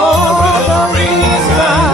oh the reason.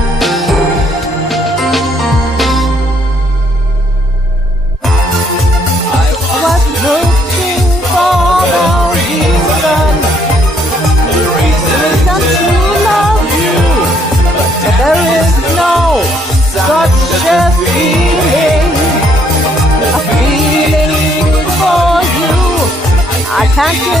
I do.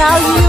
Now